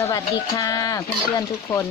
สวัสดีค่ะเพื่อนๆทุกคน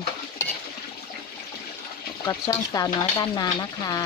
กับช่องสาวน้อยบ้านนานะคะ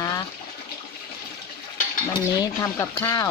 วันนี้ทำกับข้าว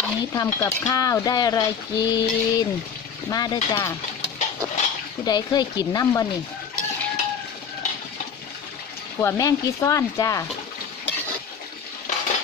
วันนี้ทำกับข้าวได้อะไรกิน มาด้อจ้าผู้ใดเคยกินน้ำบ่นี่ขัวแมงกีซ้อนจ้า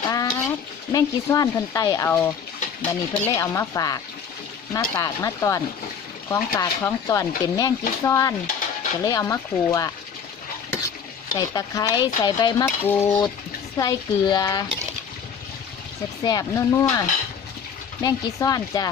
ปาแมงกีซ้อนเพิ่นไตเอาบันนี้เพิ่นเลยเอามาฝาก มาฝากมาตอนของฝากของตอนเป็นแมงกีซ้อน ก็เลยเอามาขัวใส่ตะไคร้ใส่ใบมะกรูด ใส่เกลือแซ่บๆนัวๆแมงกีซ้อนจ้ะ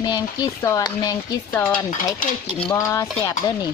แมงกีซอน แมงกีซอนใครเคยกินบ่แซ่บเด้อนี่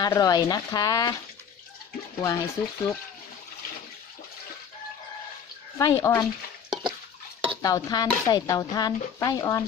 อร่อยนะคะขัวให้สุกๆ ไฟอ่อน เตาทานใส่เตาทานไฟอ่อน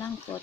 ล่างกด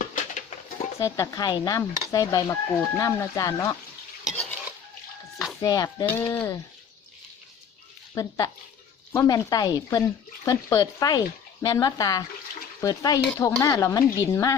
ใส่ตะไคร่น้ำใส่ใบมะกรูดน้ำนะจ๊ะเนาะก็สิแซ่บเด้อเพิ่นตะบ่แม่นไตเพิ่นเพิ่นเปิดไฟ แม่นว่าตา เปิดไฟอยู่ทงหน้าแล้วมันบินมา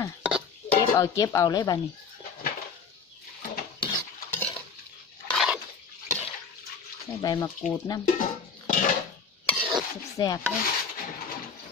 เก็บเอาเก็บเอาเลยบ้านี้ ใส่ใบมะกรูดน้ำแซ่บๆเลย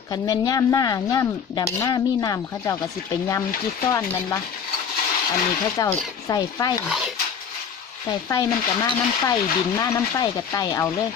ขันแม่นย่ามหน้าย่ามดำหน้ามีน้ำเขาเจ้าก็สิไปย่ำจีซ้อนมันบะอันนี้เขาเจ้าใส่ไฟ ใส่ไฟมันก็มาน้ำไฟดินมาน้ำไฟก็ไตเอาเลย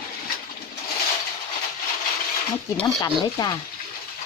มากินน้ำกันเลยจ้า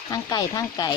ทั้งไก่ทั้งไก่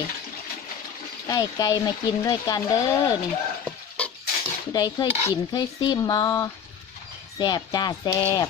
ไก่ไก่มากินด้วยกันเด้อนี่ผู้ใดเคยกินเคยซิมมอ แซบจ้าแซบ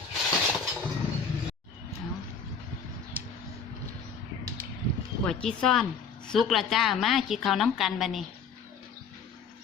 ขวดจีซ่อน สุกละจ้า มากินข้าวน้ำกันบะนี่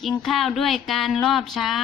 กินข้าวด้วยกันรอบเช้า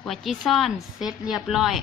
ขวดจีซ่อนเสร็จเรียบร้อย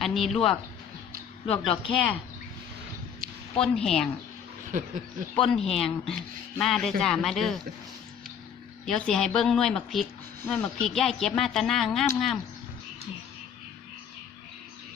อันนี้ลวก ลวกดอกแค่ป่นแหงป่นแหงมาเด้อจ้า มาเด้อ เดี๋ยวสิให้เบิ้งหน่วยหมักพริกหน่วยหมักพริกย่ายเก็บมาแตะหน้างามงาม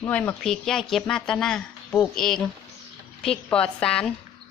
หน่วยหมักพริกย่ายเก็บมาแตะหน้าปลูกเองพริกปลอดสาร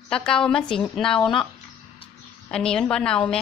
ตะเกามันสิเนาเนาะอันนี้มันบ่เนาไหม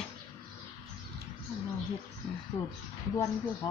เราเห็ดสูตรด้วนคือเขา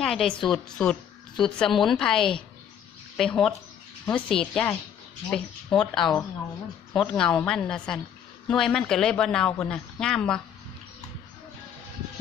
ย่ายได้สูตรสูตรสูตรสมุนไพรไปหดหัวสีดย่ายไปหดเอาเงามันหดเงามันละสันหน่วยมันก็เลยบ่เนาพุ่นน่ะงามบ่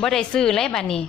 บ่ได้ซื้อเลยบัดนี้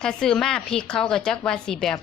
ถ้าซื้อมาพริกเขาก็จักว่าสิแบบ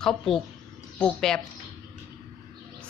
เขาปลูกปลูกแบบ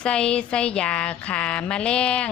ใส่ใส่ยาขาแมลง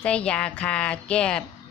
ใส่ยาขาแก้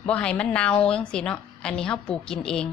บ่ให้มันเน่าจังซี่เนาะอันนี้เขาปลูกกินเอง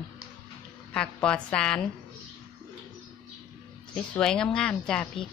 ผักปลอดสารสวยๆงามๆจ้าพริก